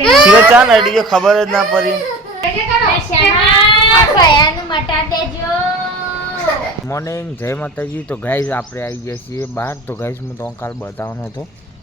સિવાય ચા નડી ગયો ખબર જ ના પડી. મોર્નિંગ જય માતાજી તો ગાઈઝ આપણે આવી ગયા છીએ બહાર. તો ગાઈઝ હું તમને કાલ બતાવવાનો હતો.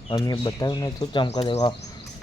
અમે બતાવ્યું નહોતું. ચમકા દેવા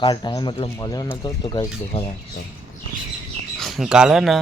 કાલ ટાઈમ એટલે મળ્યો નહોતો. તો ગાઈઝ દેખાડવા હતો કાલે ને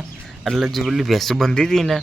એટલે જે પેલી ભેંસો બંધી હતી ને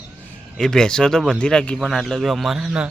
એ ભેંસો તો બંધી રાખી પણ એટલે તો અમારે ને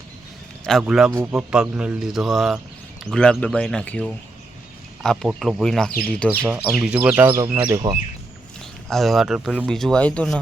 આ ગુલાબ ઉપર પગ મેળી દીધો હા ગુલાબ દબાઈ નાખ્યું. આ પોટલો ભરી નાખી દીધો છે. આમ બીજું બતાવો તમને દેખો. આ દેખો આટલું પેલું બીજું આવ્યું હતું ને,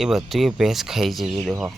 એ બધું એ ભેંસ ખાઈ જઈએ દેખો.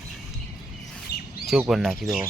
ચેવું કરી નાખી દેખો.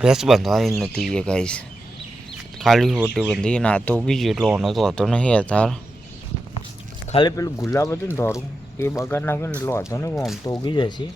ભેંસ બાંધવાની જ નથી એ ગાઈશ ખાલી ખોટી બંધી ના તો બીજું એટલો ઓનો તો હતો નહીં અત્યાર. ખાલી પેલું ગુલાબ હતું ને ધોરું, એ બગાડ નાખ્યું ને એટલો હતો નહીં, આમ તો ઉગી જશે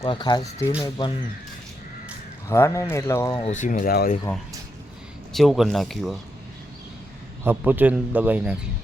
કોઈ ખાસ થયું નહીં, પણ હા નહીં ને એટલે ઓછી મજા આવે દેખો. કેવું કરી નાખ્યું હપ્પો ચોઈને દબાઈ નાખ્યું.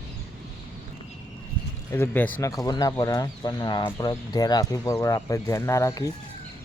એ તો ભેંસને ખબર ના પડે પણ આપણે ધ્યાન રાખવી પડે આપણે ધ્યાન ના રાખી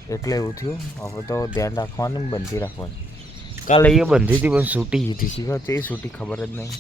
એટલે એવું થયું. હવે તો ધ્યાન રાખવાનું બંધી રાખવાની. કાલે એ બંધી હતી પણ સૂટી હતી. શીખર તે સૂટી ખબર જ નહીં.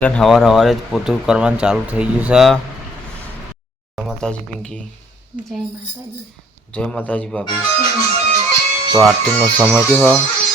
સવાર સવારે જ પોતું કરવાનું ચાલુ થઈ ગયું છે. જય માતાજી પિંકી. જય માતાજી. જય માતાજી ભાભી. તો આરતીનો સમય થયો.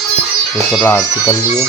તો ચલો આરતી કરી લઈએ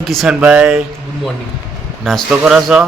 કિશનભાઈ ગુડ મોર્નિંગ નાસ્તો કરો છો?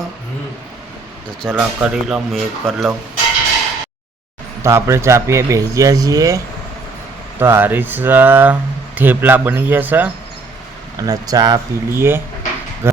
તો ચલો કરી લો હું એક કરી લઉં. તો આપણે ચા પીએ બેસી ગયા છીએ. તો હરીશ થેપલા બની ગયા છે. અને ચા પી લઈએ.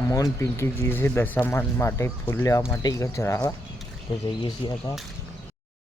મોન પિંકીજી છે દશામાન માટે ફૂલ લેવા માટે ચડાવવા તો જઈએ છીએ હતા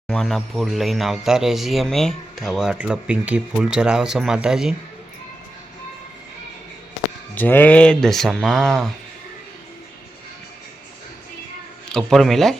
માના ફૂલ લઈને આવતા રહે છીએ અમે. તો હવે આટલા પિંકી ફૂલ ચડાવે છે માતાજી. જય દશામાં. ઉપર મિલાય.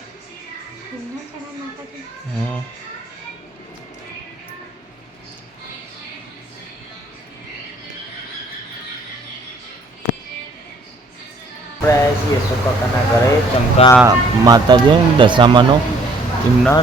આપણે છીએ કાકાના ઘરે, ચમકા માતાજી, દશામાનો એમના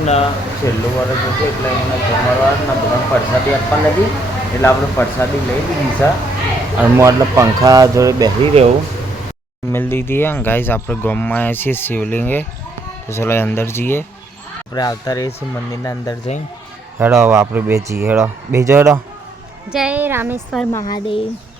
છેલ્લું વર્ષ હતું એટલે એમને જમણવાર ને બધા પ્રસાદી આપવા નથી એટલે આપણે પ્રસાદી લઈ લીધી છે. અને હું એટલે પંખા જોડે બેસી રહ્યો. મિલ દીધી હે ગાઈસ આપણે ગામમાં આવ્યા છીએ શિવલિંગે તો ચલો અંદર જઈએ આપણે આવતા રહીએ છીએ મંદિરના અંદર જઈને હેડો હવે આપણે બે જઈએ હેડો બેજો હેડો જય રામેશ્વર મહાદેવ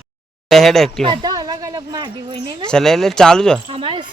હેડ એક્ટિવ બધા અલગ અલગ મહાદેવ હોય ને ચાલે એટલે ચાલુ જો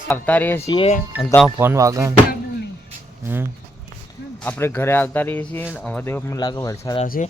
આવતા રહીએ છીએ અને તમે ફોન વાગે હમ આપણે ઘરે આવતા રહીએ છીએ હવે દેવ મને લાગે વરસાદ આવશે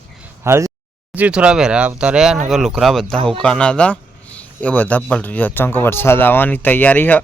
હાલ થોડા વેરા આવતા રહ્યા ને લુકરા બધા હુકાના હતા એ બધા પલટી ગયા ચંક વરસાદ આવવાની તૈયારી છે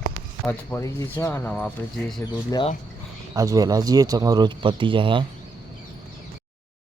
આજ પડી ગઈ છે અને આપણે જઈએ છીએ દૂધ લેવા. આજ વહેલા જઈએ ચંક રોજ પતી જાય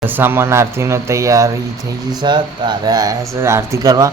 સામાન આરતીનો તૈયારી થઈ ગઈ છે. તારે આવ્યા છે આરતી કરવા.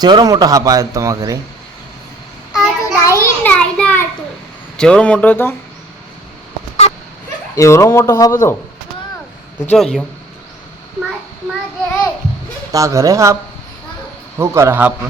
ચેવડો મોટો હાપ આવ્યો તમારા ઘરે? ચેવડો મોટો હતો? એવડો મોટો હાપ હતો? તો જોજો તા ઘરે હાપ? શું કરે હાપ.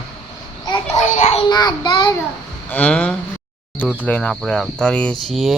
દૂધ લઈને આપણે આવતા રહીએ છીએ.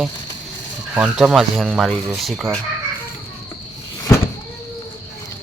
ચમાં જ હેંગ મારી રહ્યો શિખર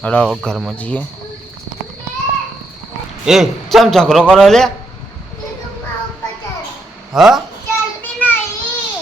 હડો ઘરમાં જઈએ. એ ચમ ઝઘડો કરો લે? હા?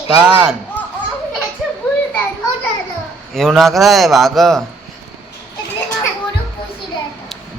તાન. એવું ના કરાય વાઘ.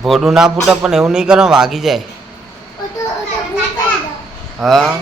ભોડું ના ફૂટે પણ એવું નહીં કરો વાગી જાય. હા?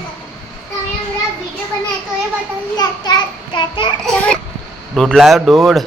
દૂધ લાવ્યો દૂધ.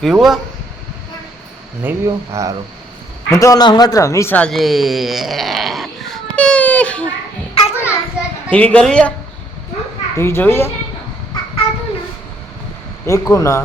પીવું? નહીં પીવું? સારું હું તો હંગત રમીશ આજે ટીવી કરી ટીવી એકું એક ના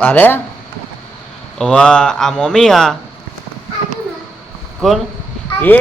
અરે? વાહ આ મમ્મી આ. કોણ? એ?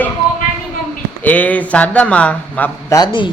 એ સાદામાં મા દાદી?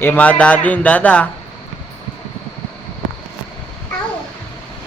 એ મારા દાદી ને દાદા?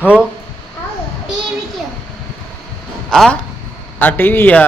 હો? આ? આ ટીવી હ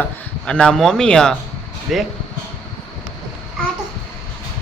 અને આ મમ્મી હ? દેખ.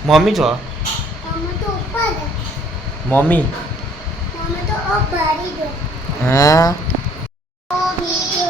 મમ્મી છો? મમ્મી. હા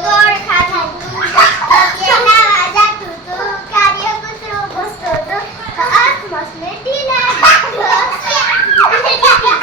ગોળ ખાધા કેના વાજા તું તો કાર્ય પુત્રો બસતો તો આસમાસને ઢીલા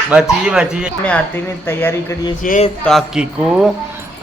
બચી જ બચી જ અમે આરતીની તૈયારી કરીએ છીએ તો આ કીકુ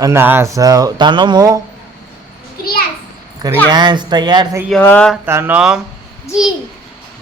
અને આ સૌ તાનો મો ક્રિયાસ ક્રિયાંશ તૈયાર થઈ ગયો હ તાનો જી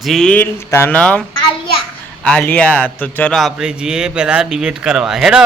જીલ તાનમ આલિયા આલિયા તો ચલો આપણે જઈએ પેલા ડિબેટ કરવા હેડો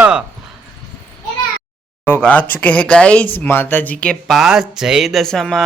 लोग आ चुके हैं गाइस माता जी के पास जय दशमा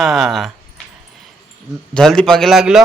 જલ્દી પગે લાગી લો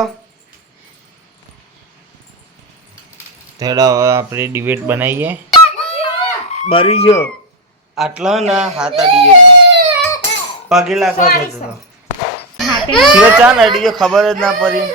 થોડો હવે આપણે ડિબેટ બનાવીએ. બરી ગયો. આટલા ના હાથ ગયો પગે લાગવા થતો હતો ચા ને અડી ગયો ખબર જ ના પડી.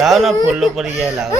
લાવ ના ફોલ્લો પડી જાય લાવ.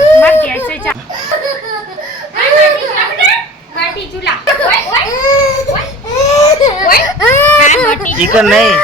નહીં.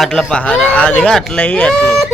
આટલા પહાડ આ દેખા આટલા આટલું.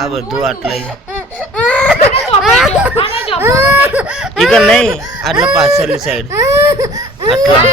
આ બધું આટલા. ઈ ઈ નહીં આટલા પાછળની સાઈડ આટલા.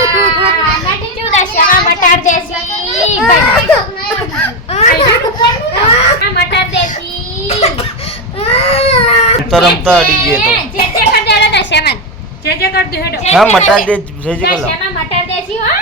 માટી ચૂ દશા મટાર દેસી ભાઈ મટાર દેસી તો રમતા અડી ગયો તો. જે જે કર દેલો દશામાં જે જે કર દે હેડો. હા મટા દે. જે જે કલો મટાર દેસી હો.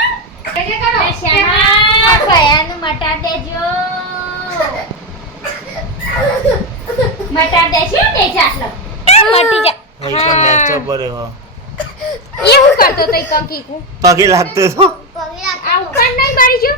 જે જે કરો. દશામાં કયાનું મટાર દેજો. મટાર હો દેજો મટી જા. હો. એ હું? કરતો તો કંકી કુ પગે લાગતો તો. આ ઉપર નહીં મરી જો?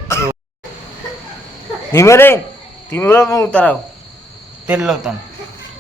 ધીમે રહી ધીમે હું ઉતારાવ? તેલ લો તને.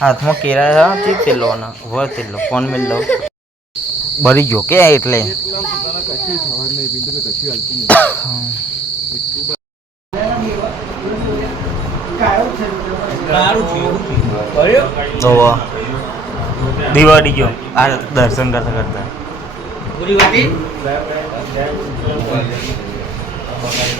હાથમાં કેરા છે તેલ લો ના વર તેલ લો ફોન મેલ લો બરી ગયો કે એટલે? तो वो दिवाली क्यों आज दर्शन करते करते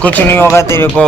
कुछ नहीं होगा तेरे को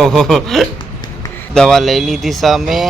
दवा ले ली थी समय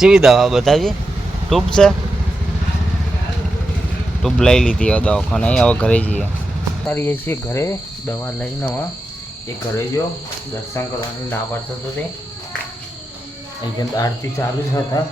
चीवी दवा बता जी टूब से टूब ले ली थी दवा खाने ही और घरे जी तारी ऐसी घरे दवा ले ना वहाँ ये घरे जो दर्शन करवाने ना पड़ता तो नहीं અહીં આરતી ચાલુ જ હતા.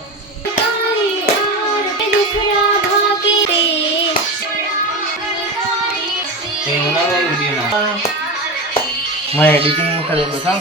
મેં એડિટિંગ કરી બતાવ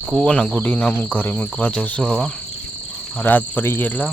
કૂવો ને ગુડીને હું ઘરે મૂકવા જઉં છું હવે. રાત પડી એટલે.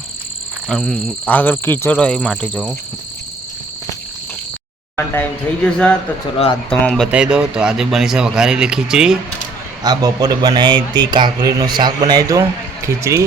આગળ કીચડ હોય એ માટે જવું ટાઈમ થઈ જશે તો ચલો આજ તમામ બતાવી દઉં. તો આજે બની છે વઘારેલી ખીચડી. આ બપોરે બનાવી હતી કાકડીનું શાક બનાવી હતું ખીચડી.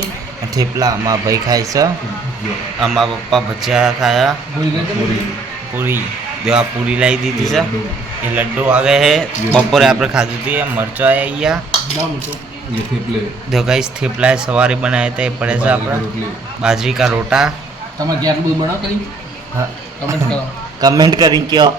થેપલા અમારા ભાઈ ખાય છે. અમારા પપ્પા ભજીયા ખાયા. પૂરી. જો આ પૂરી લાવી દીધી છે. એ લડ્ડુ આવે છે. બપોરે આપણે ખાધું હતી મરચા આવી ગયા જો ગાઈસ થેપલા સવારે બનાવ્યા હતા એ પડે છે આપણે. બાજરી કા રોટા. તમે ગેર બધું બનાવો કરી હા. કમેન્ટ કરો. કમેન્ટ કરી કયો.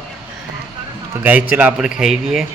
તો ગાય ચલો આપણે ખાઈ લઈએ.